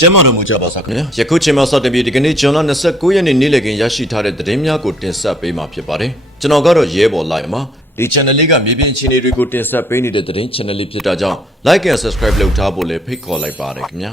ကျမ်းမာတော်မူကြပါစားခင်ဗျာယခုချိန်မှာစတင်ပြီးဒီကနေ့ဇွန်လ29ရက်နေ့နေ့လည်ခင်းရရှိထားတဲ့သတင်းများကိုတင်ဆက်ပေးမှာဖြစ်ပါတယ်ကျွန်တော်ကတော့ရဲဘော်လိုက်ပါဒီ channel လေးကမြေပြင်အခြေအနေတွေကိုတင်ဆက်ပေးနေတဲ့သတင်း channel လေးဖြစ်တာကြောင့် like and subscribe လုပ်ထားဖို့လည်းဖိတ်ခေါ်လိုက်ပါတယ်ခင်ဗျာ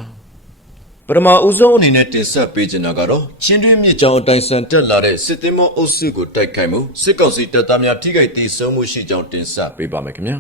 ပထမဦးဆုံးအနေနဲ့တင်ဆက်ပေးချင်တာကတော့ချင်းတွင်းမြစ်ကြောင်းအတိုင်းဆန်တက်လာတဲ့စစ်သင်းမောအုပ်စုကိုတိုက်ခိုက်မှုစစ်ကောင်စီတပ်သားများထိခိုက်ဒေဆုံးမှုရှိကြောင်းတင်ဆက်ပေးပါမယ်ခင်ဗျာ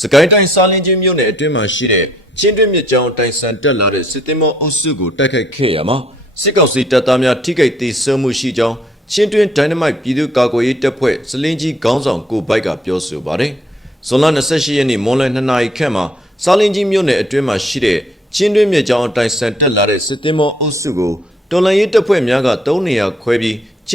စကိုင်းတိုင်းစားလင်းချင်းမြို့နယ်အတွင်းမှာရှိတဲ့ချင်းတွင်းမြစ်ကြောင်းတိုင်ဆန်တက်လာတဲ့စစ်သည်မောအုပ်စုကိုတိုက်ခိုက်ခဲ့ရမှာစစ်ကောင်စီတပ်သားများထိခိုက်ဒေဆုံးမှုရှိကြောင်းချင်းတွင်းဒိုင်နမိုက်ပြည်သူ့ကာကွယ်ရေးတပ်ဖွဲ့စလင်းကြီးခေါင်းဆောင်ကိုဘိုက်ကပြောဆိုပါတယ်။ဇွန်လ28ရက်နေ့မွန်လွယ်2နာရီခန့်မှာစားလင်းကြီးမြို့နယ်အတွင်းမှာရှိတဲ့ချင်းတွင်းမြစ်ကြောင်းတိုင်ဆန်တက်လာတဲ့စစ်သည်မောအုပ်စုကိုတော်လန်ရေးတပ်ဖွဲ့များက3နေရာခွဲပြီးချ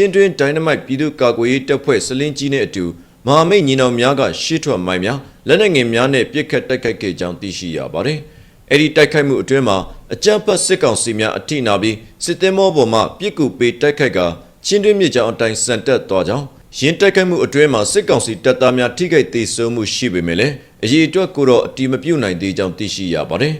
င်းတွင်းဒိုင်နမိုက်ပြည်သူ့ကာကွယ်ရေးတပ်ဖွဲ့စလင်းကြီးနဲ့အတူ မဟာမိတ်ညီနောင်များကရှေ့ထွက်မိုင်းများလက်နက်ငယ်များနဲ့ပြစ်ခတ်တိုက်ခိုက်ခဲ့ကြောင်းသိရှိရပါတယ်။အဲ့ဒီတိုက်ခိုက်မှုအတွင်းမှာအကြမ်းဖက်စစ်ကောင်စီများအထိနာပြီးစစ်သည်မောပေါ်မှပြစ်ကူပေးတိုက်ခိုက်ကချင်းတွင်းမြစ်ကြောင်းအတိုင်းစံတက်သွားကြောင်းရင်းတိုက်ခိုက်မှုအတွင်းမှာစစ်ကောင်စီတပ်သားများထိခိုက်ဒေဆုံးမှုရှိပေမဲ့လည်းအရေးအတွက်ကိုတော့အတိမပြုတ်နိုင်သေးကြောင်းသိရှိရပါတယ်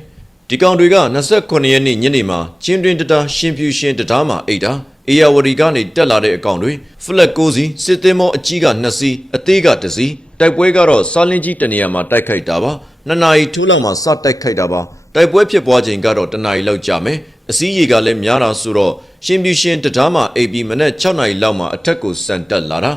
။ဒီကောင်တွေက29ရက်နေ့ညနေမှာချင်းတွင်းတတာရှင်ဖြူရှင်တတားမှာအိတ်တာ အေယာဝတီကနေတက်လာတဲ့အကောင်တွေဖလက်ကိုစီစစ်သင်းမောအကြီးက2စီးအသေးက1စီးတိုက်ပွဲကတော့စာလင်းကြီးတနေရာမှာတိုက်ခိုက်တာပါနှစ်နာရီထိုးလောက်မှာစတိုက်ခိုက်တာပါတိုက်ပွဲဖြစ်ပွားချိန်ကတော့တနာရီလောက်ကြာမယ်အစည်းရေကလည်းများတာဆိုတော့ရှင်ပြူရှင်တတားမှာအိပ်ပြီးမနက်6နာရီလောက်မှာအထက်ကိုစံတက်လာတာ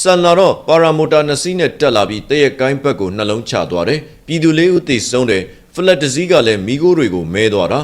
ဆန်လာတော့ပါရာမိုတာနှစ်စီးနဲ့တက်လာပြီးတရက်ကိုင်းဘက်ကိုနှလုံးချသွားတယ်ပြည်သူလေးဦးသေဆုံးတယ်ဖလက်တစ်စီးကလည်းမိခိုးတွေကိုမဲသွားတာ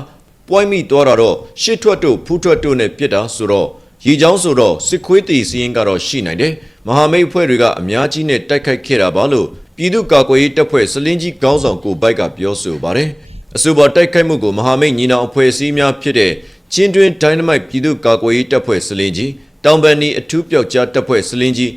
ပွိုင်းမိသွားတာတော့ရှစ်ထွက်တို့ဖူးထွက်တို့နဲ့ပြစ်တာဆိုတော့ရေချောင်းဆိုတော့စစ်ခွေးတီစီရင်ကတော့ရှိနိုင်တယ်မဟာမိတ်အဖွဲ့တွေကအများကြီးနဲ့တိုက်ခိုက်ခဲ့တာပါလို့ပြည်သူ့ကာကွယ်ရေးတပ်ဖွဲ့စလင်းကြီးခေါင်းဆောင်ကိုဘိုက်ကပြောဆိုပါတယ်အဆိုပါတိုက်ခိုက်မှုကိုမဟာမိတ်ညီနောင်အဖွဲ့အစည်းများဖြစ်တဲ့ချင်းတွင်းဒိုင်းနမိုက်ပြည်သူ့ကာကွယ်ရေးတပ်ဖွဲ့စလင်းကြီးတောင်ပန်နီအထူးပျောက်ကြားတပ်ဖွဲ့စလင်းကြီး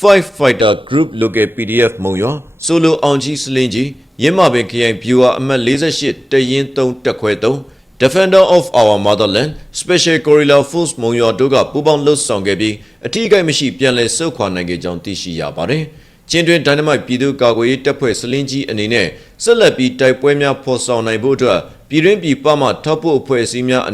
5 Fighter Group Local PDF မုံရွာဆိုလိုအောင်ကြီးစလင်းကြီးရင်းမပင်ခရိုင် Viewer အမှတ်48တရင်3တက်ခွဲ3 Defender of our Motherland Special Guerrilla Force မုံရွာတို့ကပူးပေါင်းလှုပ်ဆောင်ခဲ့ပြီးအထူးကိမရှိပြန်လည်ဆုတ်ခွာနိုင်ခဲ့ကြောင်းသိရှိရပါတယ်။ချင်းတွင်ဒိုင်နမိုက်ပြည်သူ့ကာကွယ်ရေးတပ်ဖွဲ့စလင်းကြီးအနေနဲ့ဆက်လက်ပြီးတိုက်ပွဲများဖော်ဆောင်နိုင်ဖို့အတွက်ပြည်တွင်းပြည်ပမှထောက်ပို့အဖွဲ့အစည်းများအ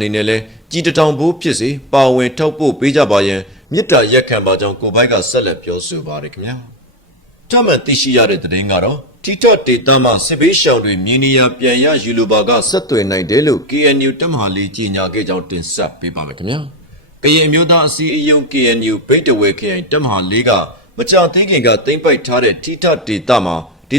နေနဲ့လည်းကြီးတထောင်ဖို့ဖြစ်စေပါဝင်ထောက်ပို့ပေးကြပါရန်မြစ်တာရက်ခံပါကြောင်းကိုဘိုက်ကဆက်လက်ပြောဆိုပါရခင်ဗျာ။ထမှန်သိရှိရတဲ့သတင်းကတော့ ထိထဒေတာမှစစ်ဘေးရှောင်တွေမြေနေရာပြန်ရယူလိုပါကဆက်သွယ်နိုင်တယ်လို့ KNU တမဟာလေးကြီးညာခဲ့ကြောင်းတင်ဆက်ပေးပါမယ်ခင်ဗျာ။ကရင်အမျိုးသားအစည်းအရုံး KNU ဗိတ်တဝဲခရိုင်တမဟာလေးကမကြာသေးခင်ကသိမ့်ပိုက်ထားတဲ့ထိထဒေတာမှဒေ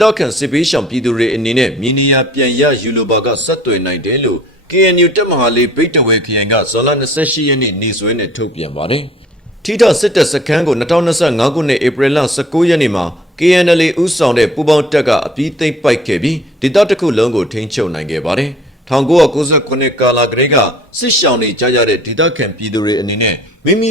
တာခန့်စစ်ဘေးရှောင်ပြည်သူတွေအနေနဲ့မြေနေရာပြန်ရယူလိုပါကဆက်သွယ်နိုင်တယ်လို့ KNU တမဟာလေးဗိတ်တဝဲခရိုင်ကဇွန်လ28ရက်နေ့နေ့စွဲနဲ့ထုတ်ပြန်ပါတယ်။ထိထစစ်တပ်စခန်းကို2025ခုနှစ်ဧပြီလ19ရက်နေ့မှာ KNL ဥဆောင်တဲ့ပူးပေါင်းတပ်ကအပြီးသိမ့်ပိုက်ခဲ့ပြီးဒေသတစ်ခုလုံးကိုထိန်းချုပ်နိုင်ခဲ့ပါတယ်။1998ကာလကလေးကစစ်ရှောင်နေကြရတဲ့ဒေသခံပြည်သူတွေအနေနဲ့မိမိ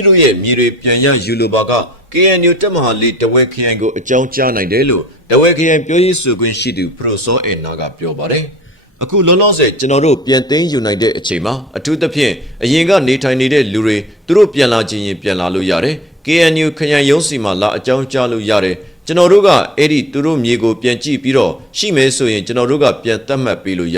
တို့ရဲ့မြေတွေပြန်ရယူလိုပါက KNU တပ်မဟာလေးတဝဲခရိုင်ကိုအကြောင်းကြားနိုင်တယ်လို့တဝဲခရိုင်ပြောရေးဆိုခွင့်ရှိသူပရိုစောအင်နာကပြောပါတယ်။အခုလောလောဆယ်ကျွန်တော်တို့ပြန်သိမ်းယူနိုင်တဲ့အချိန်မှာအထူးသဖြင့်အရင်ကနေထိုင်နေတဲ့လူတွေသူတို့ပြန်လာခြင်းရင်ပြန်လာလို့ရတယ် KNU ခရိုင်ရုံးစီမှာလာအကြောင်းကြားလို့ရတယ် ကျွန်တော်တို့ကအဲ့ဒီသူတို့မြေကိုပြန်ကြည့်ပြီးတော့ရှိမယ်ဆိုရင်ကျွန်တော်တို့ကပြန်သတ်မှတ်ပေးလို့ရ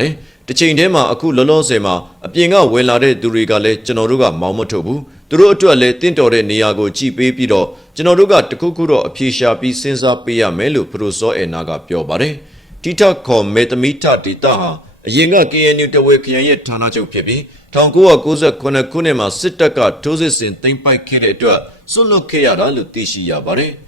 တယ်တစ်ချိန်တည်းမှာအခုလောလောဆယ်မှာအပြင်ကဝင်လာတဲ့သူတွေကလည်းကျွန်တော်တို့ကမောင်းမထုတ်ဘူးသူတို့အတွက်လည်းတင့်တော်တဲ့နေရာကိုကြည့်ပေးပြီးတော့ကျွန်တော်တို့ကတခုခုတော့အပြေရှာပြီးစဉ်းစားပေးရမယ်လို့ပရိုစောအန်နာကပြောပါတယ်တိထခေါ်မေတ္တမိထဒေတာဟာအရင်က KNU တဝဲခရိုင်ရဲ့ဌာနချုပ်ဖြစ်ပြီး1998ခုနှစ်မှာစစ်တပ်ကထိုးစစ်ဆင်သိမ်းပိုက်ခဲ့တဲ့အတွက်ဆွတ်လွတ်ခဲ့ရတာလို့သိရှိရပါတယ်။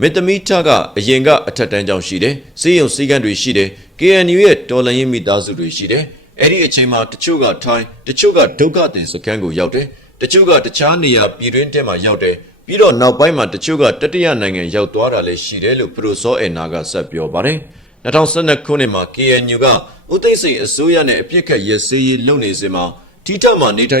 မေတ္တမီထကအရင်ကအထက်တန်းကျောင်းရှိတယ်။စီးရုံစည်းကမ်းတွေရှိတယ်။ KNU ရဲ့တော်လှန်ရေးမိသားစုတွေရှိတယ်။အဲ့ဒီအချိန်မှာတချို့ကထိုင်းတချို့ကဒုက္ခသည်စခန်းကိုရောက်တယ်။တချို့ကတခြားနေရာပြည်တွင်းထဲမှာရောက်တယ်။ပြီးတော့နောက်ပိုင်းမှာတချို့ကတတိယနိုင်ငံရောက်သွားတာလည်းရှိတယ်လို့ပရိုစောအန်နာကဆက်ပြောပါတယ်။2012ခုနှစ်မှာ KNU ကဦးသိန်းစိန်အစိုးရနဲ့အပြစ်ခတ်ရစည်းရေးလုပ်နေစဉ်မှာထိထမှနေထို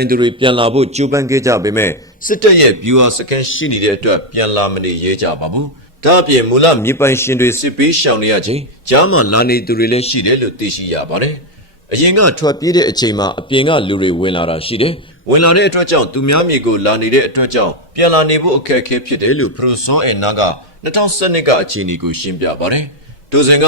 င်သူတွေပြန်လာဖို့ကြိုးပမ်းခဲ့ကြပေမဲ့စစ်တပ်ရဲ့ viewer စကန်ရှိနေတဲ့အတွက်ပြန်လာမနေရဲကြပါဘူး။ ဒါအပြင်မူလမြေပိုင်ရှင်တွေစစ်ပေးရှောင်နေရခြင်းကြားမှလာနေသူတွေလည်းရှိတယ်လို့သိရှိရပါတယ်။အရင်ကထွက်ပြေးတဲ့အချိန်မှာအပြင်ကလူတွေဝင်လာတာရှိတယ်။ဝင်လာတဲ့အတွက်ကြောင့်သူများမြေကိုလာနေတဲ့အတွက်ကြောင့်ပြန်လာနေဖို့အခက်အခဲဖြစ်တယ်လို့ပရိုစောအန်နာက2012ကအခြေအနေကိုရှင်းပြပါတယ်။ဒဒိုဇင်က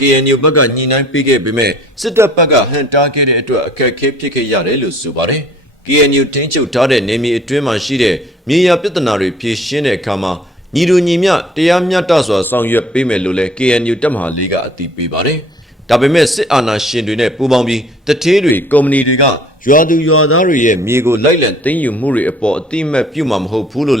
KNU ဘက်ကညှိနှိုင်းပေးခဲ့ပေမဲ့စစ်တပ်ဘက်ကဟန်တားခဲ့တဲ့အတွက်အခက်အခဲဖြစ်ခဲ့ရတယ်လို့ဆိုပါတယ်။ KNU တင်းချုပ်ထားတဲ့နေမြေအတွင်းမှာရှိတဲ့မြေယာပြဿနာတွေဖြေရှင်းတဲ့အခါမှာ ညီတူညီမျှတရားမျှတစွာဆောင်ရွက်ပေးမယ်လို့လည်း KNU တပ်မဟာလေးကအတည်ပြုပါတယ်။ဒါပေမဲ့စစ်အာဏာရှင်တွေနဲ့ပူးပေါင်းပြီးတထေးတွေကုမ္ပဏီတွေကရွာသူရွာသားတွေရဲ့မြေကိုလိုက်လံသိမ်းယူမှုတွေအပေါ်အတိအမဲ့ပြုမှာမဟုတ်ဘူးလို့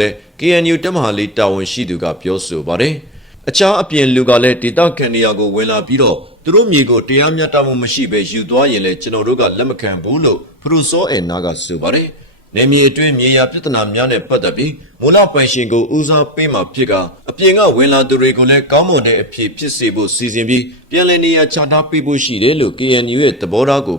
လည်း KNU တပ်မဟာလေးတာဝန်ရှိသူကပြောဆိုပါတယ်။အခြားအပြင်လူကလည်းဒေတာကန်နီယာကိုဝင်လာပြီးတော့သူတို့မြေကိုတရားမျှတမှုမရှိဘဲယူသွားရင်လည်းကျွန်တော်တို့ကလက်မခံဘူးလို့ဖရူစောအဲနာကဆိုပါတယ်။ နေမြေအတွင်းမြေယာပြဿနာများနဲ့ပတ်သက်ပြီးမူလပိုင်ရှင်ကိုဦးစားပေးမှဖြစ်ကအပြင်ကဝင်လာသူတွေကိုလည်းကောင်းမွန်တဲ့အဖြစ်ဖြစ်စေဖို့စီစဉ်ပြီးပြည်လည်နေရာချထားပေးဖို့ရှိတယ်လို့ KNU ရဲ့သဘောထားကို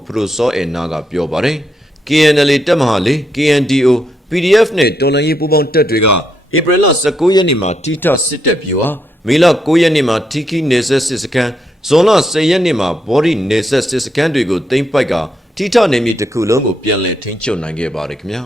ဖရူစောအဲနာကပြောပါတယ်။ KNL တပ်မဟာလေး KNDO PDF နဲ့တော်လှန်ရေးပူးပေါင်းတပ်တွေကဧပြီလ19ရက်နေ့မှာထိထစစ်တပ်ပြူဟာမေလ9ရက်နေ့မှာထီခီနေဆက်စစ်စခန်းဇွန်လ10ရက်နေ့မှာဘော်ဒီနေဆက်စစ်စခန်းတွေကိုသိမ်းပိုက်က ထိထနေမိတစ်ခုလုံးကိုပြန်လည်ထိန်းချုပ်နိုင်ခဲ့ပါတယ်ခင်ဗျာ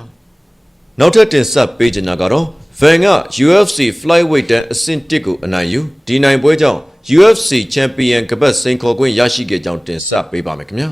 နောက်ထပ်တင်ဆက်ပေးချင်တာကတော့ Van က UFC Flyweight တန်းအဆင့်1ကိုအနိုင်ယူဒီနိုင်ပွဲကြောင့် UFC Champion ကပတ်စိန်ခေါ်ခွင့်ရရှိခဲ့ကြောင်းတင်ဆက်ပေးပါမယ်ခင်ဗျာ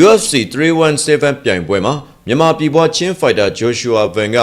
UFC 317ပြိုင်ပွဲမှာမြန်မာပြည်ပွားချင်းဖိုက်တာ Joshua Van က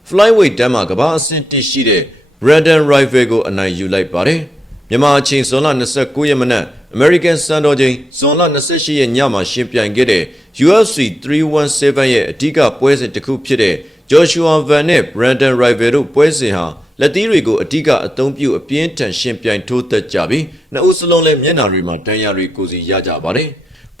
Flyweight တန်းမှာကမ္ဘာအဆင့်1ရှိတဲ့ Brandon Rival ကိုအနိုင်ယူလိုက်ပါတယ်။မြန်မာအချိန်ဇွန်လ29ရက်မနက် American စံတော်ချိန်ဇွန်လ28ရက်ညမှာရှင်ပြိုင်ခဲ့တဲ့ UFC 317ရဲ့အဓိကပွဲစဉ်တစ်ခုဖြစ်တဲ့ Joshua Van နဲ့ Brandon Rival တို့ပွဲစဉ်ဟာလက်သီးတွေကိုအဓိကအသုံးပြုအပြင်းထန်ရှင်ပြိုင်ထိုးသက်ကြပြီးနှစ်ဦးစလုံးလည်းမျက်နှာတွေမှာဒဏ်ရာတွေကိုစီရကြပါတယ်။ပ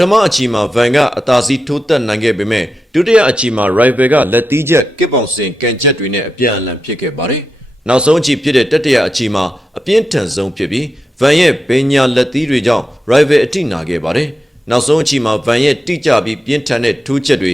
ထမအချီမှာ Van ကအသာစီးထိုးသက်နိုင်ခဲ့ပေမဲ့ဒုတိယအချီမှာ Rival ကလက်သီးချက်ကစ်ပေါင်စင်ကန်ချက်တွေနဲ့အပြန်အလှန်ဖြစ်ခဲ့ပါတယ်။နောက်ဆုံးအချီဖြစ်တဲ့တတိယအချီမှာအပြင်းထန်ဆုံးဖြစ်ပြီး Van ရဲ့ပညာလက်သီးတွေကြောင့် Rival အထိနာခဲ့ပါတယ်။နောက်ဆုံးအချီမှာ Van ရဲ့တိကျပြီးပြင်းထန်တဲ့ထိုးချက်တွေ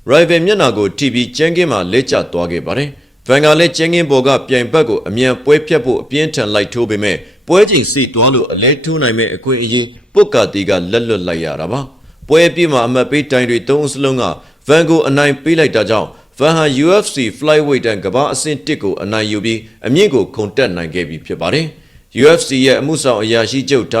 Rival မျက်နှာကိုထိပြီးကျန်းကင်းမှာလက်ကျသွားခဲ့ပါတယ်။ Van ကလည်းကျန်းကင်းပေါ်ကပြိုင်ဘက်ကိုအမြန်ပွဲဖြတ်ဖို့အပြင်းထန်လိုက်ထိုးပေမဲ့ပွဲချိန်စီသွားလို့အလဲထိုးနိုင်မဲ့အခွင့်အရေးပုတ်ကာတီကလက်လွတ်လိုက်ရတာပါ။ပွဲအပြည့်မှာအမှတ်ပေးတိုင်တွေသုံးစလုံးက Van ကိုအနိုင်ပေးလိုက်တာကြောင့် Van ဟာ UFC Flyweight တန်ကမ္ဘာအဆင့်1ကိုအနိုင်ယူပြီးအမြင့်ကိုခုန်တက်နိုင်ခဲ့ပြီဖြစ်ပါတယ်။ UFC ရဲ့အမှုဆောင်အရာရှိချုပ်ဒါ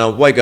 နာ White က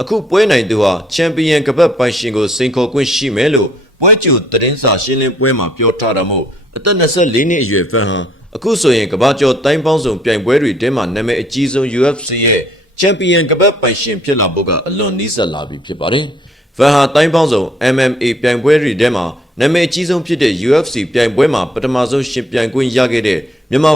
အခုပွဲနိုင်သူဟာချန်ပီယံကပတ်ပိုင်ရှင်ကိုစိန်ခေါ်ခွင့်ရှိမယ်လို့ပွဲကြိုသတင်းစာရှင်းလင်းပွဲမှာပြောထားတာမို့အသက်24နှစ်အရွယ် Van ဟာအခုဆိုရင်ကမ္ဘာကျော်တိုင်းပေါင်းစုံပြိုင်ပွဲတွေထဲမှာနာမည်အကြီးဆုံး UFC ရဲ့ချန်ပီယံကပတ်ပိုင်ရှင်ဖြစ်လာဖို့ကအလွန်နီးစပ်လာပြီဖြစ်ပါတယ်။ Van ဟာတိုင်းပေါင်းစုံ MMA ပြိုင်ပွဲတွေထဲမှာနာမည်အကြီးဆုံးဖြစ်တဲ့ UFC ပြိုင်ပွဲမှာပထမဆုံးရှင်ပြိုင်ခွင့်ရခဲ့တဲ့မြန်မာ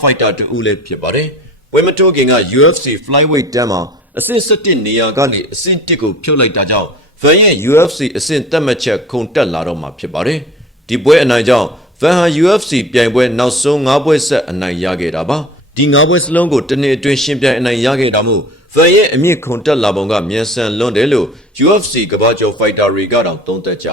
ဖိုက်တာတူဦးလည်းဖြစ်ပါတယ်။ ပွဲမတိုးခင်က UFC Flyweight တန်းမှာအဆင့်17နေရာကနေအဆင့်1ကိုဖြုတ်လိုက်တာကြောင့် Van ရဲ့ UFC အဆင့်တက်မှတ်ချက်ခုန်တက်လာတော့မှာဖြစ်ပါတယ်။ဒီပွဲအနိုင်ကြောင့် Van ဟာ UFC ပြိုင်ပွဲနောက်ဆုံး၅ပွဲဆက်အနိုင်ရခဲ့တာပါ။ဒီ၅ပွဲစလုံးကိုတနည်းအတွင်းရှင်ပြိုင်အနိုင်ရခဲ့တာမို့ Van ရဲ့အမြင့်ခုန်တက်လာပုံကမြန်ဆန်လွန်းတယ်လို့ UFC ကမ္ဘာကျော်ဖိုက်တာတွေကတော့သုံးသပ်ကြ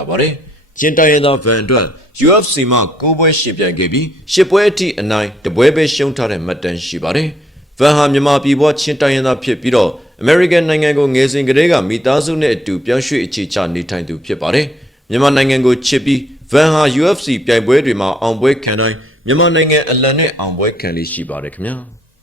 ပါတယ်။ချင်းတိုင်းရင်းသား Van အတွက် UFC မှာ၉ပွဲရှင်ပြိုင်ခဲ့ပြီး၈ပွဲအထိအနိုင်တပွဲပဲရှုံးထားတဲ့မှတ်တမ်းရှိပါတယ်။ Van ဟာမြန်မာပြည်ပွားချင်းတိုင်းရင်းသားဖြစ်ပြီးတော့ American နိုင်ငံကိုငယ်စဉ်ကတည်းကမိသားစုနဲ့အတူပြောင်းရွှေ့အခြေချနေထိုင်သူဖြစ်ပါတယ်။မြန်မာနိုင်ငံကိုချစ်ပြီး Van ဟာ UFC ပြိုင်ပွဲတွေမှာအောင်ပွဲခံတိုင်းမြန်မာနိုင်ငံအလံနဲ့အောင်ပွဲခံလေးရှိပါတယ်ခင်ဗျာ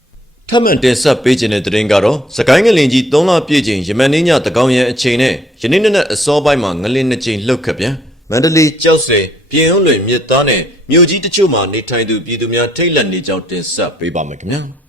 ။ထပ်မံတင်ဆက်ပေးခြင်းတဲ့သတင်းကတော့စကိုင်းငလင်ကြီး3လပြည့်ချိန်ယမန်နေ့ညတကောင်ရန်အချိန်နဲ့ယနေ့နေ့အစောပိုင်းမှာငလင်နှစ်ကြိမ်လှုပ်ခတ်ပြန်မန္တလေးကြောက်စင်ပြင်ဦးလွင်မြစ်သားနဲ့မြို့ကြီးတချို့မှာနေထိုင်သူပြည်သူများထိတ်လန့်နေကြောင်းတင်ဆက်ပေးပါမယ်ခင်ဗျာ။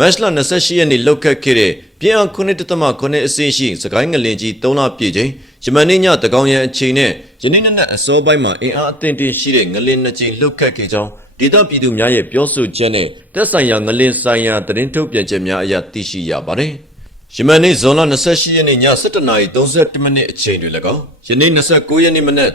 မတ်လ28ရက်နေ့လှုပ်ခတ်ခဲ့တဲ့ပြင်အောင်9.9အဆင့်ရှိစကိုင်းငလင်ကြီး3လပြည့်ချိန်ယမန်နေ့ညတကောင်ရန်အချိန်နဲ့ယနေ့နေ့အစောပိုင်းမှာအင်အားအသင့်တင်ရှိတဲ့ငလင်နှစ်ကြိမ်လှုပ်ခတ်ခဲ့ကြောင်းဒေသပြည်သူများရဲ့ပြောဆိုချက်နဲ့တက်ဆိုင်ရာငလင်ဆိုင်ရာသတင်းထုတ်ပြန်ချက်များအရသိရှိရပါတယ်။ယမန်နေ့ဇွန်လ28ရက်နေ့ည7:32မိနစ်အချိန်တွေ၎င်းယနေ့29ရက်နေ့မနက်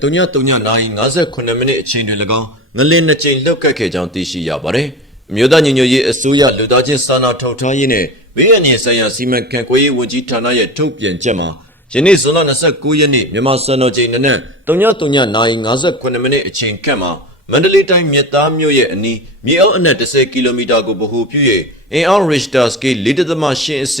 3:59မိနစ်အချိန်တွေ၎င်းငလင်နှစ်ကြိမ်လှုပ်ခတ်ခဲ့ကြောင်းသိရှိရပါတယ်။ အမျိုးသားညီညွတ်ရေးအစိုးရလူသားချင်းစာနာထောက်ထားရေးနဲ့ဘေးအန္တရာယ်ဆိုင်ရာစီမံခန့်ခွဲရေးဝန်ကြီးဌာနရဲ့ထုတ်ပြန်ချက်မှာယနေ့ဇွန်လ29ရက်နေ့မြန်မာစံတော်ချိန်နနက်3:59မိနစ်အချိန်ခန့်မှာမန္တလေးတိုင်းမြစ်သားမြို့ရဲ့အနီးမြေအောက်အနက်10ကီလိုမီတာကိုဗဟိုပြု၍အင်အား Richter scale 4.8အဆ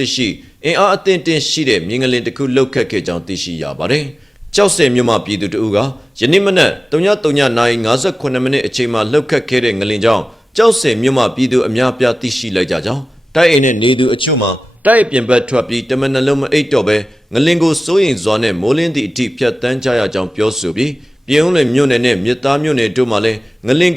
င့်ရှိအင်အားအသင့်တင်ရှိတဲ့မြင်းကလင်တစ်ခုလှုပ်ခတ်ခဲ့ကြောင်းသိရှိရပါတယ်။ကြောက်စဲမြို့မှာပြည်သူတို့ကယနေ့မနက်3:39မိနစ်အချိန်မှာလှုပ်ခတ်ခဲ့တဲ့ငလင်ကြောင့် ကြောက်စဲမြို့မှာပြည်သူအများပြားသိရှိလိုက်ကြကြောင်းတိုက်အိမ်နဲ့နေသူအချို့မှာတိုက်ပြင်ဘက်ထွက်ပြီးတမန်နှလုံးမအိတ်တော့ပဲငလင်ကိုစိုးရင်စွာနဲ့မိုးလင်းသည့်အထိဖြတ်တန်းကြရကြောင်းပြောဆိုပြီးပြည်ုံးလွင်မြို့နယ်နဲ့မြစ်သားမြို့နယ်တို့မှလည်းငလင်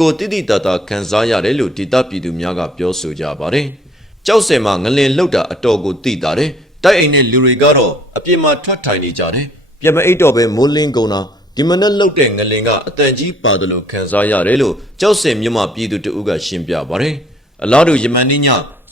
ကိုတိတိတတ်တာခံစားရတယ်လို့ဒေသပြည်သူများကပြောဆိုကြပါတယ်။ကြောက်စင်မှာငလင်လှုပ်တာအတော်ကိုသိတာတယ်။တိုက်အိမ်နဲ့လူတွေကတော့အပြစ်မှထွက်ထိုင်နေကြတယ်။ပြမအိတ်တော့ပဲမိုးလင်းကုန်တာ ဒီမနဲ့လှုပ်တဲ့ငလင်ကအတန်ကြီးပါတယ်လို့ခံစားရတယ်လို့ကြောက်စင်မြို့မှာပြည်သူတအုပ်ကရှင်းပြပါတယ်။အလားတူယမန်နေ့ည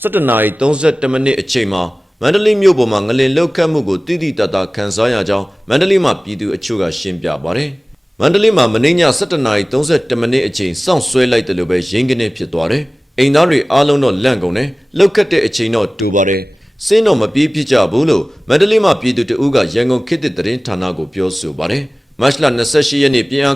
7:32မိနစ်အချိန်မှာမန္တလေးမြို့ပေါ်မှာငလင်လှုပ်ခတ်မှုကိုတိတိတတ်တာခံစားရကြောင်းမန္တလေးမှာပြည်သူအချို့ကရှင်းပြပါတယ်။မန္တလေးမှာမနေ့ည7:32မိနစ်အချိန်စောင့်ဆွဲလိုက်တယ်လို့ပဲရင်းကနေဖြစ်သွားတယ်။အိမ်သားတွေအားလုံးတော့လန့်ကုန်တယ်။လှုပ်ခတ်တဲ့အချိန်တော့တူပါတယ်။စင်းတော့မပြေးဖြစ်ကြဘူးလို့မန္တလေးမှာပြည်သူတအုပ်ကရန်ကုန်ခေတ်သစ်သတင်းဌာနကိုပြောဆိုပါတယ်။ မတ်လ28ရက်နေ့ပြည်အား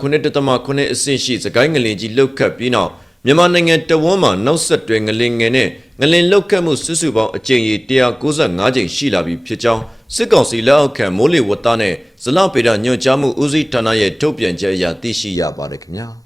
9.9အဆင့်ရှိစကိုင်းငလင်ကြီးလှုပ်ခတ်ပြီးနောက်မြန်မာနိုင်ငံတဝန်းမှာနောက်ဆက်တွဲငလင်ငယ်နဲ့ငလင်လှုပ်ခတ်မှုစုစုပေါင်းအကြိမ်ရေ195ကြိမ်ရှိလာပြီဖြစ်ကြောင်းစစ်ကောင်စီလက်အောက်ခံမိုးလေဝသနဲ့ဇလပေဒညွှန်ကြားမှုဦးစီးဌာနရဲ့ထုတ်ပြန်ချက်အရသိရှိရပါတယ်ခင်ဗျာ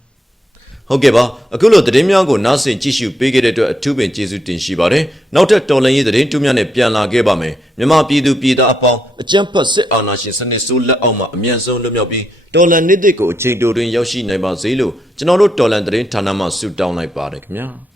ဟုတ်ကဲ့ပါအခုလိုသတင်းများကိုနားဆင်ကြည့်ရှုပေးခဲ့တဲ့အတွက်အထူးပင်ကျေးဇူးတင်ရှိပါတယ်နောက်ထပ်တော်လှန်ရေးသတင်းတူးများနဲ့ပြန်လာခဲ့ပါမယ်မြန်မာပြည်သူပြည်သားအပေါင်းအကြမ်းဖက်စစ်အာဏာရှင်စနစ်ဆိုးလက်အောက်မှာအမြန်ဆုံးလွတ်မြောက်ပြီးတော်လှန်နေ့တွေကိုအချိန်တိုတွင်ရောက်ရှိနိုင်ပါစေလို့ကျွန်တော်တို့တော်လှန်သတင်းဌာနမှဆုတောင်းလိုက်ပါတယ်ခင်ဗျာ